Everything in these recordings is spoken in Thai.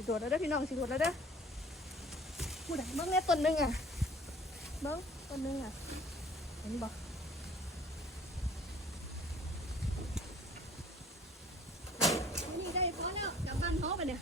สิโดดแล้วเด้อพี่น้องสิโดดแล้วเด้อพูดอะเบิ้งเนี่ยต้นหนึ่งอะเบิ้งต้นหนึ่งอะเห็นบ่นี่ได้พอแล้วกลับบ้านเขาไปเนี่ย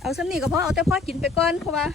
เอาสำนี่ก็พอเอาแต่พอกินไปก่อนเพราะว่า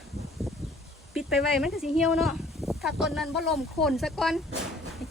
ปิดไปไว้มันก็สิเหี่ยวเนาะถ้าต้นนั้นบ่ลมโคนซะก่อน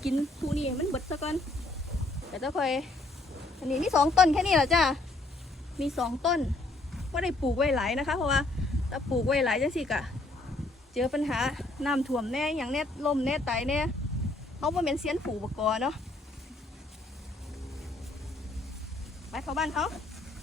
กินผู้นี้ให้มันบดซะก่อนแต่จะค่อยอันนี้มีสองต้นแค่นี้แหละจ้า มีสองต้นว่าได้ปลูกไว้หลายนะคะ เพราะว่าถ้าปลูกไว้หลายจังสิกะเจอปัญหาน้ำท่วมแน่อย่างแน่ลมแน่ตายแน่เขาบ่เป็นเสียนปลูกบกอเนาะไปเข้าบ้านเขา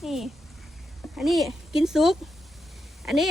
นี่ อันนี้กินซุปอันนี้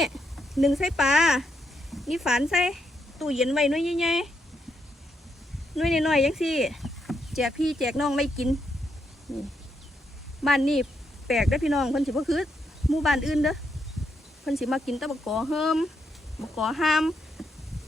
หนึ่งไส้ปลา นี่ฝานใส่ตู้เย็นไว้หน้อยใหญ่ๆหน้อยน้อยๆยังสิแจกพี่แจกน้องไม่กิน บ้านนี่ ปลกได้พี่น้องเพิ่นสิบ่คือหมู่บ้านอื่นเด้อเพิ่นสิมากินแตะบกกอเฮิมบกกอห้าม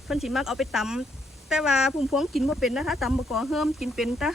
เพิ่นสิมักเอาไปตำแต่ว่าพุ่มพวงกินบ่เป็นนะคะตำบกกอเฮิมกินเป็นตะ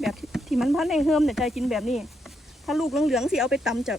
แบบที่มันพันในเฮิมเนี่ยใจกินแบบนี้ ถ้าลูกเหลืองๆสิเอาไปตำจะ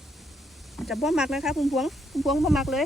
จะบ่มักนะคะพุ่มพวงพุ่มพวงบ่มักเลย